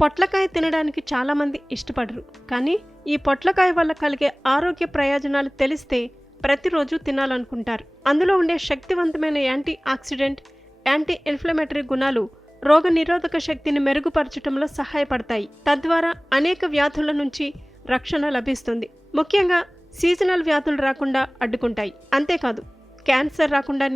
పొట్లకాయ తినడానికి చాలామంది ఇష్టపడరు. కానీ ఈ పొట్లకాయ వల్ల కలిగే ఆరోగ్య ప్రయోజనాలు తెలిస్తే ప్రతిరోజు తినాలనుకుంటారు. అందులో ఉండే శక్తివంతమైన యాంటీ ఆక్సిడెంట్ యాంటీ ఇన్ఫ్లమేటరీ గుణాలు రోగ నిరోధక శక్తిని మెరుగుపరచడంలో సహాయపడతాయి. తద్వారా అనేక వ్యాధుల నుంచి రక్షణ లభిస్తుంది. ముఖ్యంగా సీజనల్ వ్యాధులు రాకుండా అడ్డుకుంటాయి. అంతేకాదు క్యాన్సర్ రాకుండా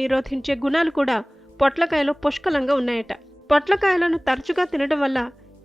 నిరోధించే గుణాలు కూడా పొట్లకాయలో పుష్కలంగా ఉన్నాయట. పొట్లకాయలను తరచుగా తినడం వల్ల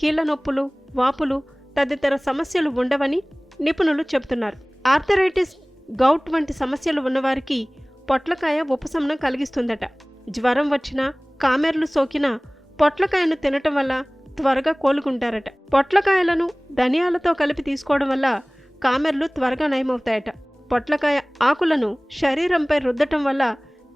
కీళ్ళ నొప్పులు వాపులు తదితర సమస్యలు ఉండవని నిపుణులు చెబుతున్నారు. ఆర్థరైటిస్ గౌట్ వంటి సమస్యలు ఉన్నవారికి పొట్లకాయ ఉపశమనం కలిగిస్తుందట. జ్వరం వచ్చినా కామెర్లు సోకినా పొట్లకాయను తినటం వల్ల త్వరగా కోలుకుంటారట. పొట్లకాయలను ధనియాలతో కలిపి తీసుకోవడం వల్ల కామెర్లు త్వరగా నయమవుతాయట. పొట్లకాయ ఆకులను శరీరంపై రుద్దటం వల్ల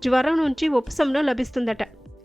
జ్వరం నుంచి ఉపశమనం లభిస్తుందట.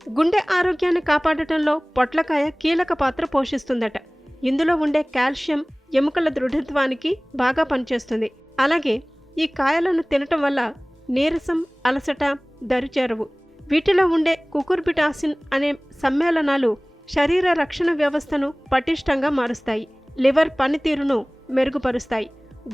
గుండె ఆరోగ్యాన్ని కాపాడటంలో పొట్లకాయ కీలక పాత్ర పోషిస్తుందట. ఇందులో ఉండే కాల్షియం ఎముకల దృఢత్వానికి బాగా పనిచేస్తుంది. అలాగే ఈ కాయలను తినటం వల్ల నీరసం అలసట దరిచేరవు. వీటిలో ఉండే కుకుర్బిటాసిన్ అనే సమ్మేళనాలు శరీర రక్షణ వ్యవస్థను పటిష్టంగా మారుస్తాయి. లివర్ పనితీరును మెరుగుపరుస్తాయి.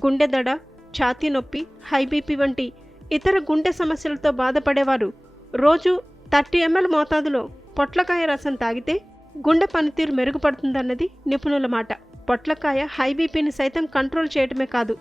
గుండె దడ ఛాతీ నొప్పి హైబీపీ వంటి ఇతర గుండె సమస్యలతో బాధపడేవారు రోజు థర్టీ ఎంఎల్ మోతాదులో పొట్లకాయ రసం తాగితే గుండె పనితీరు మెరుగుపడుతుందన్నది నిపుణుల మాట. పొట్లకాయ హై బీపీని సైతం కంట్రోల్ చేయడమే కాదు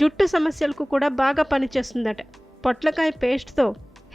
జుట్టు సమస్యలకు కూడా బాగా పనిచేస్తుందట. పొట్లకాయ పేస్ట్తో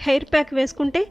హెయిర్ ప్యాక్ వేసుకుంటే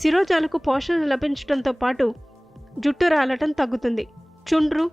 శిరోజాలకు పోషణ లభించడంతో పాటు జుట్టు రాలటం తగ్గుతుంది. చుండ్రు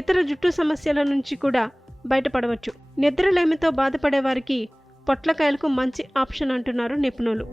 ఇతర జుట్టు సమస్యల నుంచి కూడా బయటపడవచ్చు. నిద్రలేమితో బాధపడే వారికి పొట్లకాయలకు మంచి ఆప్షన్ అంటున్నారు నిపుణులు.